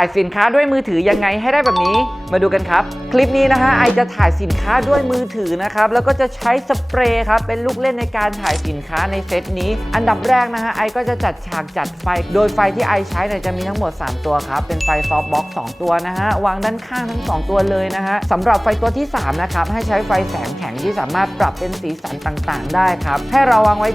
ขายสินค้าด้วยมือถือยังไงให้ได้แบบนี้ มาดูกันครับ คลิปนี้นะฮะไอจะถ่ายสินค้าด้วยมือถือนะครับแล้วก็จะใช้สเปรย์ครับเป็นลูกเล่นในการถ่ายสินค้าในเซตนี้ อันดับแรกนะฮะไอก็จะจัดฉากจัดไฟ โดยไฟที่ไอใช้เนี่ยจะมีทั้งหมด 3 ตัวครับเป็นไฟซอฟต์บ็อกซ์2ตัวนะฮะวางด้านข้างทั้ง 2 ตัวเลยนะฮะสำหรับไฟตัวที่3นะครับให้ใช้ไฟแสงแข็งที่สามารถปรับเป็นสีสันต่างๆ ได้ครับให้เราวางไว้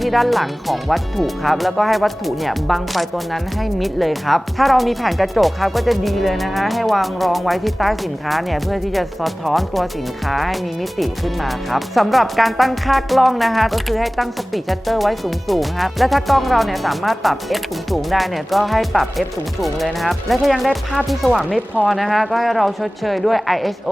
ที่ด้านหลังของวัตถุครับแล้วก็ให้วัตถุเนี่ยบังไฟตัวนั้นให้มิดเลยครับถ้าเรามีแผ่นกระจกครับก็จะดีเลยนะฮะให้วางรองไว้ที่ใต้สินค้าเนี่ยเพื่อที่จะสะท้อนตัวสินค้าให้มีมิติขึ้นมาครับสำหรับการตั้งค่ากล้องนะฮะก็คือให้ตั้งสปีดชัตเตอร์ไว้สูงๆครับและถ้ากล้องเราเนี่ยสามารถปรับ f สูงๆได้เนี่ยก็ให้ปรับ f สูงๆเลยนะครับและถ้ายังได้ภาพที่สว่างไม่พอนะฮะก็ให้เราชดเชยด้วย ISO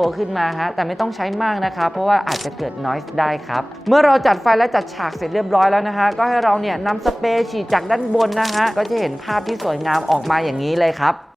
ขึ้นมาฮะแต่ไม่ต้องใช้มากนะครับเพราะว่าอาจจะเกิด noise ได้ครับเมื่อเราจัดไฟและจัดฉากเสร็จเรียบร้อยแล้วนะฮะก็ให้เราเนี่ยนำสเปรย์ฉีดจากด้านบนนะฮะก็จะเห็นภาพที่สวยงามออกมาอย่างนี้เลยครับ